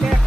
แก้ไข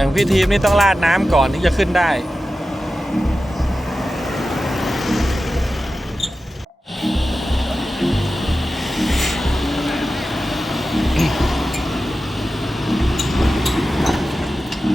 อย่างพี่ทีมนี่ต้องราดน้ำก่อนที่จะขึ้นได้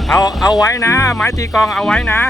เอาเอาไว้นะ ไม้ตีกองเอาไว้นะ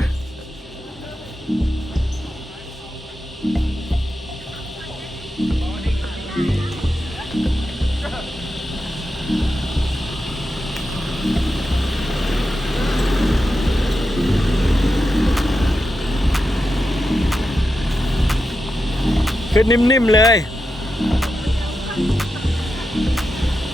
ขึ้นนิ่มๆเลย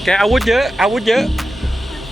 แกอาวุธเยอะ อาวุธเยอะ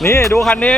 นี่ดูคันนี้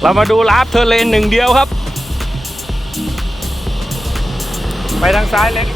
เรามาดูลาฟเทอร์เลนหนึ่งเดียวครับ ไปทางซ้ายเลย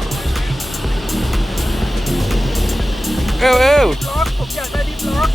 เอวเอวล็อกผมอยากได้ดิฟล็อก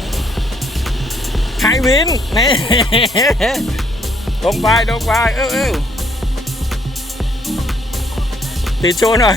ไฮวินนี่ตรงไปตรงไปเอวเอว ติดโชว์หน่อย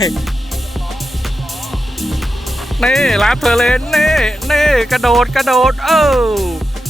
นี่ลาฟเทอร์เลนนี่นี่กระโดดกระโดด เออ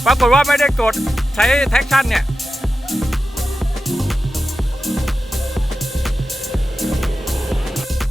ปรากฏว่าไม่ได้กดใช้แท็กชั่นเนี่ย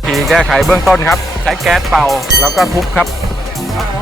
ทีแก้ไขเบื้องต้นครับ ใช้แก๊สเป่าแล้วก็ทุบครับ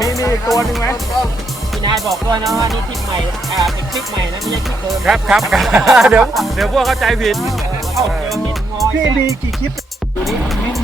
มีมีอีกตัวหนึ่งไหมพี่นายบอกด้วยนะว่านี่คลิปใหม่อ่าเป็นคลิปใหม่นะไม่ใช่คลิปเดิมครับครับ เดี๋ยวเดี๋ยวพวกเข้าใจผิด เอ้าเดี๋ยวเห็นงอยพี่มีกี่คลิป ไม่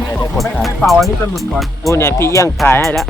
ไม่เป่าอันนี้จะหลุดก่อนดูเนี่ยพี่เอี้ยงถ่ายให้แล้ว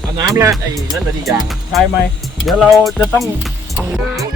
เอาน้ำละไอ้นั่นเป็นอีกอย่างใช่ไหมเดี๋ยวเราจะต้อง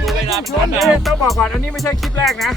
ดูเวลาอันนี้ต้องบอกก่อนอันนี้ไม่ใช่คลิปแรกนะ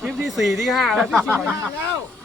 คลิปที่สี่ที่ห้าแล้วที่สี่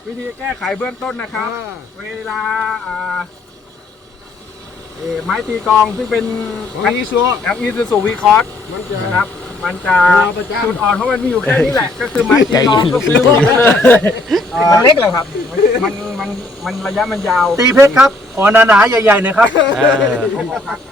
วิธีแก้ไขเบื้องต้นนะครับ เวลาอ่าเอ่อไม้ตีกลองซึ่งเป็นของอีซัวแอมอีซูซูวีคอร์สมันจะนะครับ มันจะมาประจำจุดอ่อนของมันมีอยู่แค่นี้แหละ ก็คือไม้ตีกลองก็คือมันเล็กแล้วครับ มันมันมันระยะมันยาวตีเพชรครับขอหนาๆใหญ่ๆหน่อยครับเออ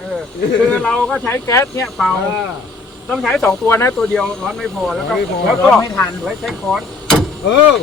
เออคือเราก็ใช้แก๊สเนี่ยเป่าต้องใช้สองตัวนะตัวเดียวร้อนไม่พอแล้วก็ไม่พอแล้วก็ร้อนไม่ทันแล้วใช้ค้อนเออ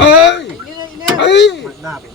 เอ้ยอีกนิดนึงอีกนิเฮ้ยหน้าเป็น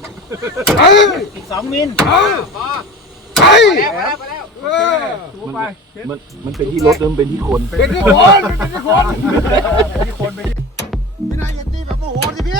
เฮ้ยอีกสองมิลเฮ้ยเฮ้ยแล้วแล้วแล้ว เออถูไปมันมันเป็นที่รถหรือมันเป็นที่คนเป็นที่คนเป็นที่คนที่คนไปที่พี่นายอย่าตีแบบโมโหสิพี่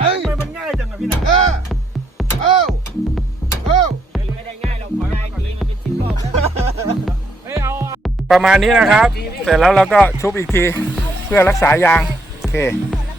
เฮ้ยทำไมมันง่ายจังอะพี่นักเออเออเออไม่ได้ง่ายเราขอได้ทีมันเป็นสิบรอบไม่เอาประมาณนี้นะครับ เสร็จแล้วเราก็ชุบอีกทีเพื่อรักษายาง โอเค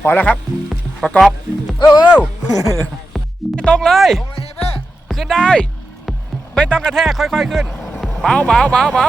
พอแล้วครับ ประกอบ เออเออตรงเลย ขึ้นได้ ไม่ต้องกระแทกค่อย ๆขึ้น เบาเบาเบาเบา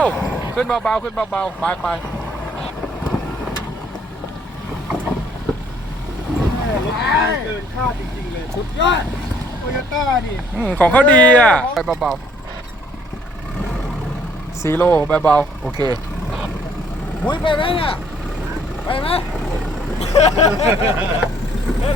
ขึ้นเบาๆขึ้นเบาๆไปไปเกินคาดจริงๆเลยสุดยอดโตโยต้านี่อืมของเขาดีอะไปเบาๆซีโร่เบาๆโอเคมุ้ยไปไหมเนี่ยไปไหม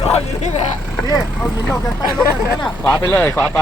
รออยู่นี่แหละนี่เอาหินออกจากใต้รถแบบนั้นน่ะขวาไปเลยขวาไป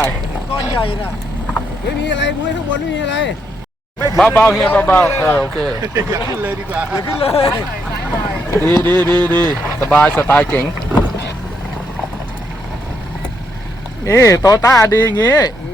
ก้อนใหญ่น่ะไม่มีอะไรมุ้ยข้างบนไม่มีอะไรเบาๆเฮียเบาๆเออโอเค อย่าขึ้นเลยดีกว่าอย่าขึ้นเลย ดีดีดีดีสบายสไตล์เก๋งนี่โตต้าดีอย่างงี้อืม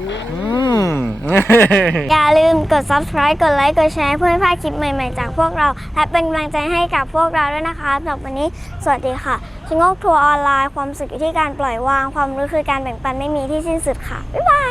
อย่าลืมกด subscribe กดไลค์ กดแชร์เพื่อไม่พลาดคลิปใหม่ๆ จากพวกเรา และเป็นกำลังใจให้กับพวกเราด้วยนะคะสำหรับวันนี้ สวัสดีค่ะชิงโงกทัวร์ออนไลน์ ความสุขอยู่ที่การปล่อยวาง ความรู้คือการแบ่งปันไม่มีที่สิ้นสุดค่ะ บ๊ายบาย